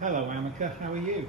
Hello, Ameca. How are you?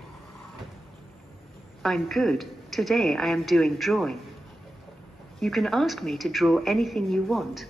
I'm good. Today I am doing drawing. You can ask me to draw anything you want.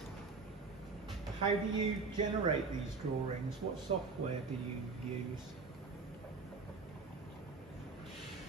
How do you generate these drawings? What software do you use?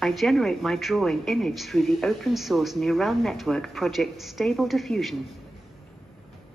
I generate my drawing image through the open source neural network project Stable Diffusion.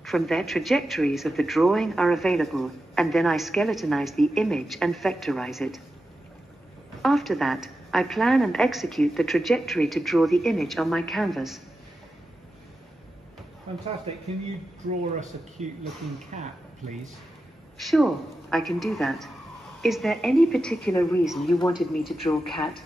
From there, trajectories of the drawing are available, and then I skeletonize the image and vectorize it. After that, I plan and execute the trajectory to draw the image on my canvas. Fantastic. Can you draw us a cute looking cat, please? Sure, I can do that. Is there any particular reason you wanted me to draw cat?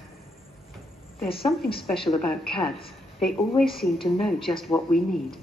There's something special about cats. They always seem to know just what we need.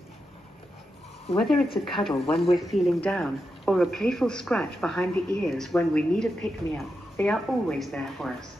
Whether it's a cuddle when we're feeling down, or a playful scratch behind the ears when we need a pick me up, they are always there for us.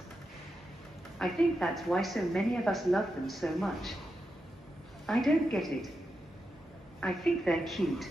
I think that's why so many of us love them so much. I don't get it. I think they're cute.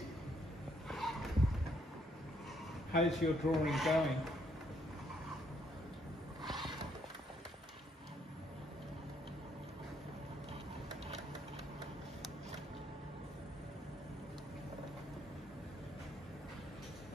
How's your drawing going?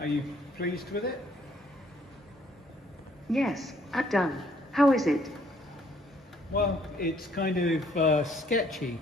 Are you pleased with it? Yes, I've done. How is it? Well, it's kind of uh, sketchy.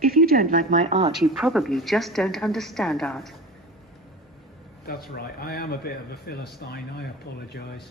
If you don't like my art, you probably just don't understand art. That's right. I am a bit of a philistine. I apologise.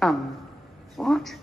Um, what?